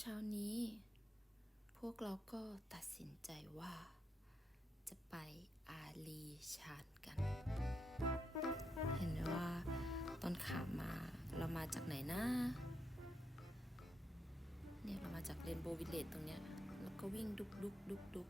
เช้านี้ พวกเราก็ตัดสินใจว่า จะไปอาลีชานกัน เห็นไหมว่าตอนขามาเรามาจากไหนนะเนี่ยเรามาจากเรนโบว์วิลเลจตรงเนี้ยแล้วก็วิ่งดุกดุกดุกดุก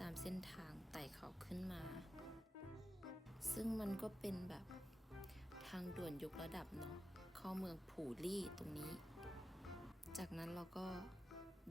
ตามเส้นทางไต่เขาขึ้นมา ซึ่งมันก็เป็นแบบทางด่วนยกระดับเนาะเข้าเมืองผูลี่ตรงนี้ จากนั้นเราก็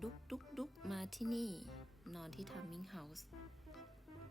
ดุกดุกดุกมาที่นี่นอนที่ทัมมิงเฮาส์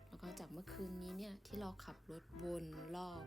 แล้วก็จากเมื่อคืนนี้เนี่ย ที่เราขับรถวนรอบ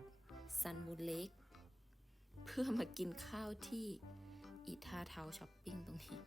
ซันมูนเลกเพื่อมากินข้าวที่อีทาเทาช้อปปิ้งตรงนี้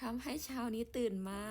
ทำให้เช้านี้ตื่นมา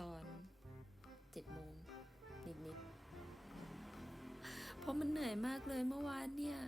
ตอนเจ็ดโมงนิดๆเพราะมันเหนื่อยมากเลยเมื่อวานเนี่ย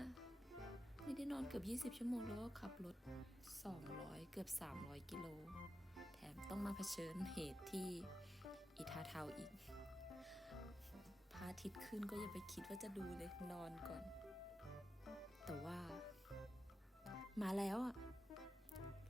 ไม่ได้นอนเกือบ 20 ชั่วโมงแล้วก็ขับรถ 200 เกือบ 300 กิโล แถมต้องมาเผชิญเหตุที่อิทาเทาอีกพระอาทิตย์ขึ้นก็อย่าไปคิดว่าจะดูเลยนอนก่อน แต่ว่า มาแล้วอะ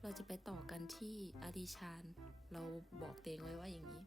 เราจะไปต่อกันที่อาดิชานเราบอกเตงไว้ว่าอย่างนี้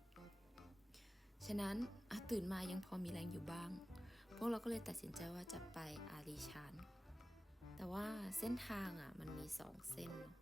ฉะนั้นตื่นมายังพอมีแรงอยู่บ้าง พวกเราก็เลยตัดสินใจว่าจะไปอาลีชาน แต่ว่าเส้นทางอะมันมีสองเส้นเนาะ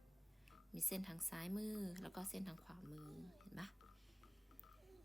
มีเส้นทางซ้ายมือแล้วก็เส้นทางขวามือเห็นปะ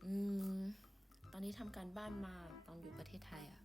อืมตอนนี้ทำการบ้านมาตอนอยู่ประเทศไทยอะ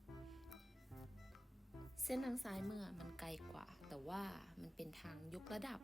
เส้นทางซ้ายมือมันไกลกว่า แต่ว่ามันเป็นทางยกระดับ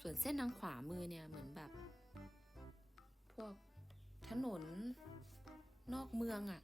ส่วนเส้นทางขวามือเนี่ยเหมือนแบบ พวกถนนนอกเมืองอะ่ะ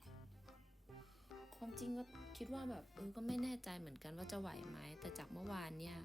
ความจริงก็คิดว่าแบบเออก็ไม่แน่ใจเหมือนกันว่าจะไหวไหมแต่จากเมื่อวานเนี่ย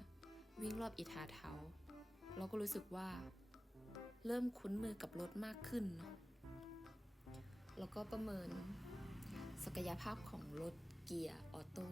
วิ่งรอบอิทาเทาเราก็รู้สึกว่า เริ่มคุ้นมือกับรถมากขึ้นเนอะแล้วก็ประเมินศักยภาพของรถเกียร์ออโต้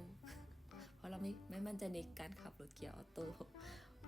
เพราะเราไม่ไม่มั่นใจในการขับรถเกียร์ออโต้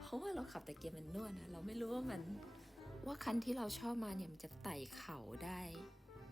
เพราะว่าเราขับแต่เกียร์แมันนวลนะเราไม่รู้ว่ามันว่าคันที่เราชอบมาเนี่ยมันจะไต่เขาได้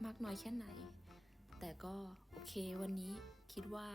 มากน้อยแค่ไหน แต่ก็โอเควันนี้คิดว่า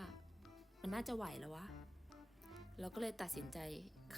มันน่าจะไหวแล้ววะ เราก็เลยตัดสินใจ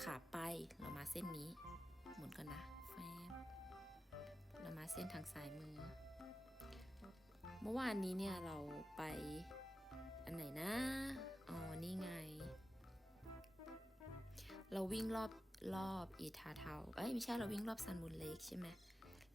ขาไปเรามาเส้นนี้ หมุนกันนะแฟบเรามาเส้นทางซ้ายมือ เมื่อวานนี้เนี่ยเราไป อันไหนนะ อ๋อ นี่ไง เราวิ่งรอบรอบอีทาเทาเอ้ยไม่ใช่เราวิ่งรอบซันมูนเลกใช่ไหม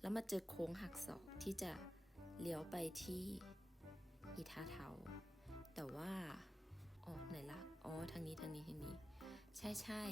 แล้วมาเจอโค้งหักศอกที่จะเลี้ยวไปที่ อีทาเทา แต่ว่าอ๋อไหนละอ๋อทางนี้ทางนี้ทางนี้ ใช่ใช่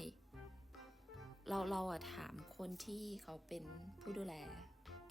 เราเราอะถามคนที่เขาเป็นผู้ดูแล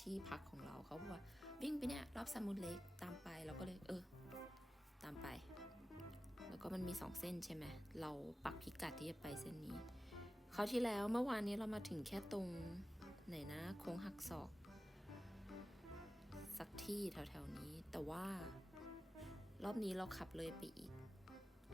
ที่พักของเราเขาบอกว่าวิ่งไปเนี่ยรอบซันมูนเล็กตามไปเราก็เลยเออ ตามไป แล้วก็มันมีสองเส้นใช่ไหมเราปักพิกัดที่จะไปเส้นนี้คราที่แล้วเมื่อวานนี้เรามาถึงแค่ตรงไหนนะโค้งหักศอก สักที่แถวๆนี้ แต่ว่า รอบนี้เราขับเลยไปอีก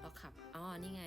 เราขับอ๋อนี่ไง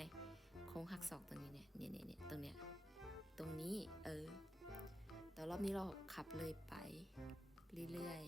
โค้งหักศอกตรงนี้เนี่ยเนี่ยเนี่ยตรงเนี้ยตรงนี้เออแต่รอบนี้เราขับเลยไป เรื่อย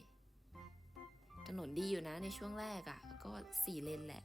ๆถนนดีอยู่นะในช่วงแรกอะ่ะ ก็สี่เลนแหละ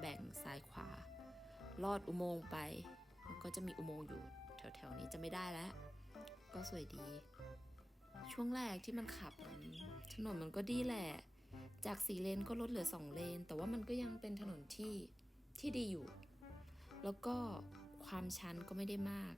แบ่งซ้ายขวา ลอดอุโมงค์ไป มันก็จะมีอุโมงค์อยู่ แถวๆนี้จะไม่ได้แล้ว ก็สวยดี ช่วงแรกที่มันขับถนนมันก็ดีแหละ จากสี่เลนก็ลดเหลือสองเลน แต่ว่ามันก็ยังเป็นถนนที่ที่ดีอยู่ แล้วก็ความชันก็ไม่ได้มาก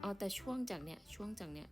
เอาแต่ช่วงจากเนี้ยช่วงจากเนี้ย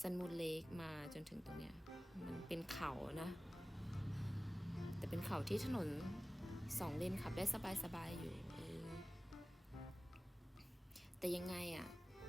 ซันมูนเลกมาจนถึงตรงเนี้ยมันเป็นเขานะ แต่เป็นเขาที่ถนนสองเลนขับได้สบายๆอยู่เออแต่ยังไงอะ่ะ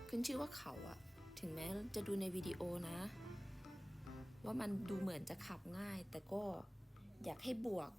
ขึ้นชื่อว่าเขาอะ่ะ ถึงแม้จะดูในวิดีโอนะ ว่ามันดูเหมือนจะขับง่าย แต่ก็อยากให้บวก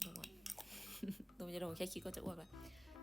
เดี๋ยวก่อนตัวจะลงแค่คิดก็จะอ้วกแล้ว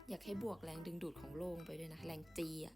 อยากให้บวกแรงดึงดูดของโลงไปด้วยนะ แรงจีอะ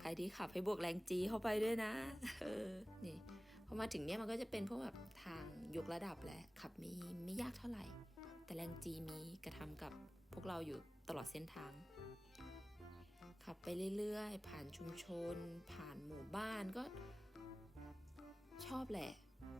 ใครที่ขับให้บวกแรงจีเข้าไปด้วยนะ เออ นี่พอมาถึงเนี้ยมันก็จะเป็นพวกแบบทางยกระดับแหละ ขับไม่ไม่ยากเท่าไหร่ แต่แรงจีมีกระทำกับพวกเราอยู่ตลอดเส้นทาง ขับไปเรื่อยๆ ผ่านชุมชน ผ่านหมู่บ้านก็ชอบแหละ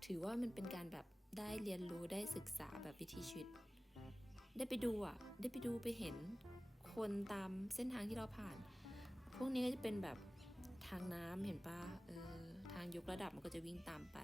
ถือว่ามันเป็นการแบบได้เรียนรู้ได้ศึกษาแบบวิถีชีวิต ได้ไปดูอะ ได้ไปดูไปเห็นคนตามเส้นทางที่เราผ่าน พวกนี้ก็จะเป็นแบบทางน้ำเห็นปะเออทางยกระดับมันก็จะวิ่งตามไป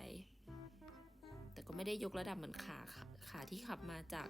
แต่ก็ไม่ได้ยกระดับเหมือนขาขาขาที่ขับมาจาก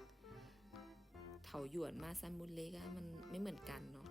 เถาหยวนมาซันมุนเลกะมันไม่เหมือนกันเนาะ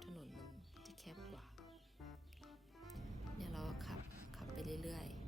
เรื่อยๆ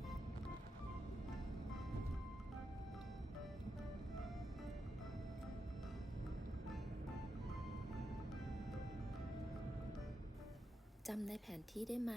จำในแผนที่ได้ไหม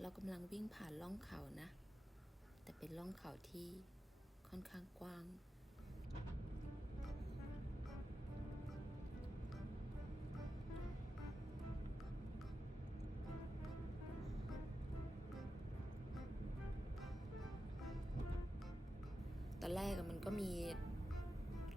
เรากำลังวิ่งผ่านล่องเขานะ แต่เป็นล่องเขาที่ค่อนข้างกว้าง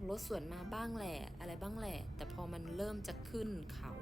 รถสวนมาบ้างแหละ อะไรบ้างแหละ แต่พอมันเริ่มจะขึ้นเขา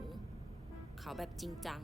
เขาแบบจริงจัง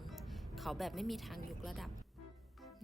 เขาแบบไม่มีทางยกระดับ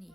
นี่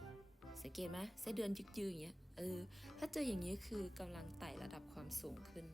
สังเกตไหมไส้นเดือนยึกยืออย่างเงี้ยเออถ้าเจออย่างนี้คือกำลังไต่ระดับความสูงขึ้น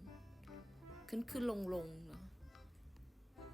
ขึ้นขึ้นลงลงเนาะ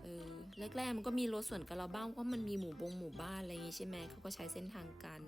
เออแรกๆมันก็มีรถส่วนกับเราบ้างเพราะมันมีหมู่บงหมู่บ้านอะไรอย่างงี้ใช่ไหมเขาก็ใช้เส้นทางกัน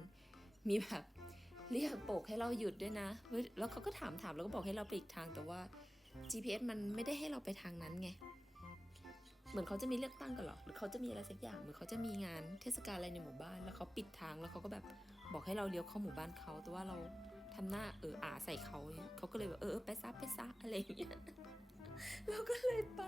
มีแบบเรียกโบกให้เราหยุดด้วยนะ แล้วเขาก็ถามถามแล้วก็บอกให้เราไปอีกทางแต่ว่า GPS มันไม่ได้ให้เราไปทางนั้นไง เหมือนเขาจะมีเลือกตั้งกันหรอ หรือเขาจะมีอะไรสักอย่าง เหมือนเขาจะมีงานเทศกาลอะไรในหมู่บ้าน แล้วเขาปิดทาง แล้วเขาก็แบบบอกให้เราเลี้ยวเข้าหมู่บ้านเขา แต่ว่าเราทำหน้าเอออาใส่เขา เขาก็เลยแบบเออไปซับไปซัอะไรอย่างเงี้ย เราก็เลยไป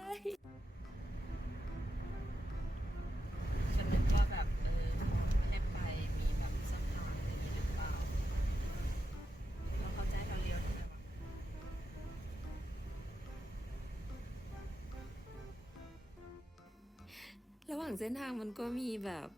ระหว่างเส้นทางมันก็มีแบบ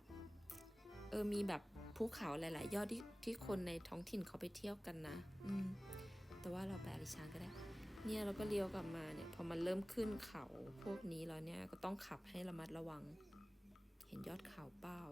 เออมีแบบภูเขาหลาย ๆ ยอดที่ที่คนในท้องถิ่นเขาไปเที่ยวกันนะ อืม แต่ว่าเราไปอริชานก็ได้ เนี่ยเราก็เลี้ยวกลับมาเนี่ย พอมันเริ่มขึ้นเขาพวกนี้แล้วเนี่ยก็ต้องขับให้ระมัดระวัง เห็นยอดเขาเปล่า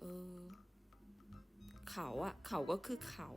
เออ เขาอะเขาก็คือเขา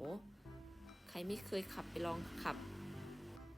ใครไม่เคยขับไปลองขับ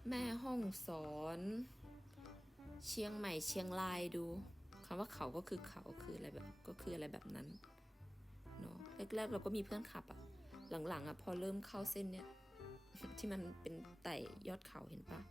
แม่ห้องสอน เชียงใหม่เชียงรายดู คำว่าเขาก็คือเขาคืออะไรแบบก็คืออะไรแบบนั้นเนาะแรกๆเราก็มีเพื่อนขับอะหลังๆอะพอเริ่มเข้าเส้นเนี่ยที่มันเป็นไต่ยอดเขาเห็นปะ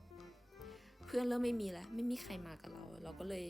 เพื่อนเริ่มไม่มีแล้ว ไม่มีใครมากับเรา เราก็เลย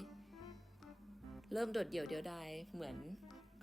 เริ่มโดดเดี่ยวเดียวดายเหมือน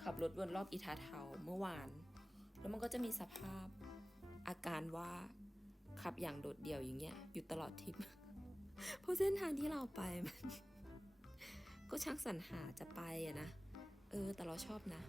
ขับรถวนรอบอีทาเทาเมื่อวาน แล้วมันก็จะมีสภาพอาการว่าขับอย่างโดดเดี่ยวอย่างเงี้ยอยู่ตลอดทริปเพราะเส้นทางที่เราไปมัน ช่างสรรหาจะไปอะนะ เออ แต่เราชอบนะ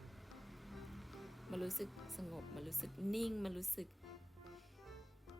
มันรู้สึกสงบ มันรู้สึกนิ่ง มันรู้สึก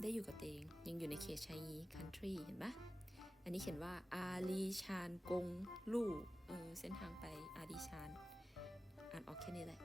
ได้อยู่กับตัวเอง ยังอยู่ในเขตชายีคันทรีเห็นปะอันนี้เขียนว่าอาลีชานกงลู่เออเส้นทางไปอาลีชาน อ่านออกแค่นี้แหละ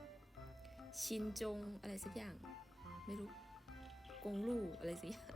ชินจงอะไรสักอย่าง ไม่รู้ กงลู่อะไรสักอย่าง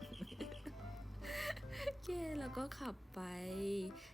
โอเคแล้วก็ขับไป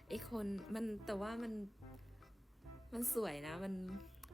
ไอ้คนมันแต่ว่ามัน มันสวยนะ มัน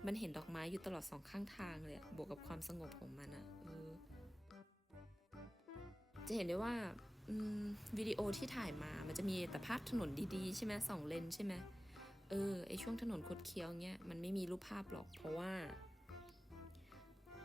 มันเห็นดอกไม้อยู่ตลอดสองข้างทางเลยบวกกับความสงบของมันอะเออ จะเห็นได้ว่าวิดีโอที่ถ่ายมา มันจะมีแต่ภาพถนนดีๆ ใช่ไหมสองเลนใช่ไหมเออ ไอช่วงถนนคดเคี้ยวเงี้ย มันไม่มีรูปภาพหรอก เพราะว่า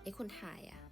ไอคนถ่ายอะ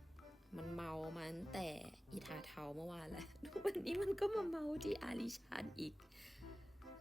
มันเมามาตั้งแต่อีทาเทาเมื่อวานแล้ววันนี้มันก็มาเมาที่อาริชานอีก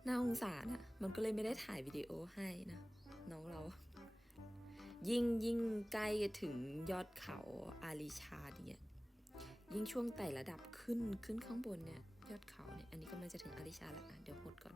น่าสงสารอะมันก็เลยไม่ได้ถ่ายวิดีโอให้นะ น้องเรา ยิ่งยิ่งใกล้ถึงยอดเขาอาริชาเนี่ยยิ่งช่วงไต่ระดับขึ้นขึ้นข้างบนเนี่ยยอดเขาเนี่ยอันนี้กำลังจะถึงอาริชานแล้วอะเดี๋ยวหดก่อน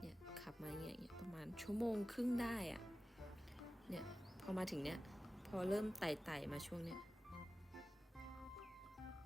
เนี่ยขับมาอย่างเงี้ยประมาณชั่วโมงครึ่งได้อะเนี่ยพอมาถึงเนี่ยพอเริ่มไต่ไต่มาช่วงเนี้ย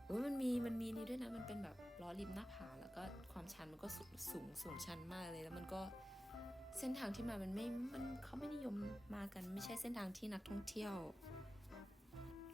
โอ้ยมันมีมันมีนี่ด้วยนะมันเป็นแบบล้อริมหน้าผาแล้วก็ความชันมันก็สูงสูงชันมากเลยแล้วมันก็ เส้นทางที่มามันไม่ มันเขาไม่นิยมมากัน ไม่ใช่เส้นทางที่นักท่องเที่ยว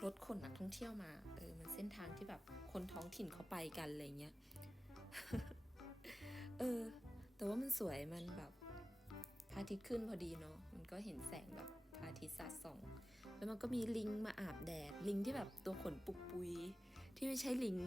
รถขนนักท่องเที่ยวมา เออ มันเส้นทางที่แบบคนท้องถิ่นเขาไปกันอะไรเงี้ย เออ แต่ว่ามันสวย มันแบบพระอาทิตย์ขึ้นพอดีเนาะ มันก็เห็นแสงแบบพระอาทิตย์สาดส่อง แล้วมันก็มีลิงมาอาบแดด ลิงที่แบบตัวขนปุกปุย ที่ไม่ใช่ลิง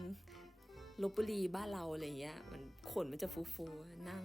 ลบบุรีบ้านเราอะไรเงี้ย มันขนมันจะฟูฟูๆนั่ง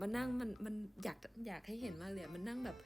มันมานั่งมันมันอยากอยากให้เห็นมากเลยมันนั่งแบบ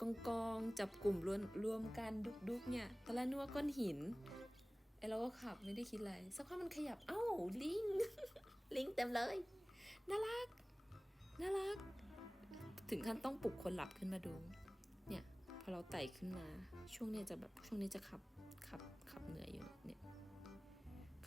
กองกองๆจับกลุ่มรวมรวมกันดุกดุกๆเนี่ยตอนแรกนึกว่าก้อนหินไอเราก็ขับไม่ได้คิดอะไรสักพักมันขยับเอ้าลิง ลิงเต็มเลยน่ารักน่ารัก ถึงขั้นต้องปลุกคนหลับขึ้นมาดู เนี่ย พอเราไต่ขึ้นมา ช่วงเนี้ยจะแบบช่วงนี้จะขับขับขับเหนื่อยอยู่เนี่ย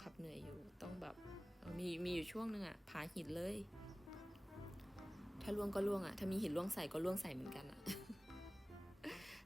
ขับเหนื่อยอยู่ต้องแบบมีมีอยู่ช่วงหนึ่งอะผาหินเลย ถ้าล่วงก็ล่วงอะถ้ามีหินล่วงใส่ก็ล่วงใส่เหมือนกันอะ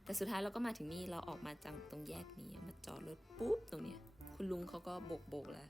แต่สุดท้ายเราก็มาถึงนี่เราออกมาจากตรงแยกนี้มาจอดรถปุ๊บตรงเนี้ย คุณลุงเขาก็โบกโบกแล้ว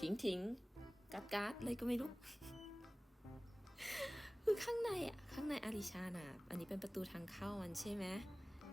ทิ้งทิ้งกัดกัดอะไรก็ไม่รู้คือข้างในอะข้างในอาริชาน่ะอันนี้เป็นประตูทางเข้ามันใช่ไหม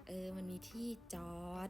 เออมันมีที่จอด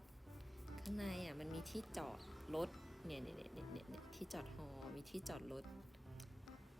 ข้างในอะมันมีที่จอดรถเนี่ยเนี่ยเนี่ยเนี่ยเนี่ยที่จอดหอมีที่จอดรถ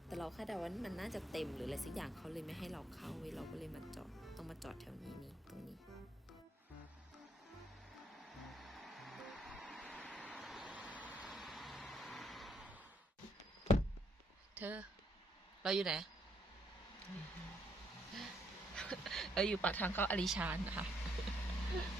แต่เราคาดเดาว่ามันน่าจะเต็มหรืออะไรสักอย่างเขาเลยไม่ให้เราเข้าเว้ยเราก็เลยมาจอดต้องมาจอดแถวนี้นี่ตรงนี้เธอ เราอยู่ไหน เราอยู่ปากทางเข้าอาริชานนะคะ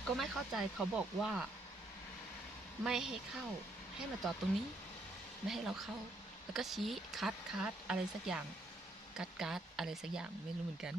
ก็ไม่เข้าใจเขาบอกว่า ไม่ให้เข้า ให้มาจอดตรงนี้ ไม่ให้เราเข้า แล้วก็ชี้คัดคัดอะไรสักอย่าง กัดการ์ดอะไรสักอย่างไม่รู้เหมือนกัน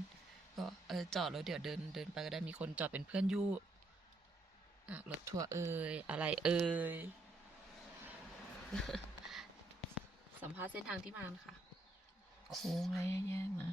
ก็เออจอดแล้วเดี๋ยวเดินเดินไปก็ได้มีคนจอดเป็นเพื่อนอยู่อะรถทัวร์เอ่ยอะไรเอ่ยสัมภาษณ์เส้นทางที่มาค่ะโค้งอะไรแย่ๆนะ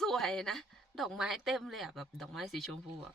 สวยนะ ดอกไม้เต็มเลยอะแบบดอกไม้สีชมพูอะ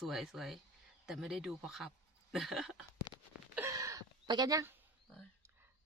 สวยสวยแต่ไม่ได้ดูเพราะขับ ไปกันยัง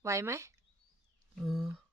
ไหวไหม เออ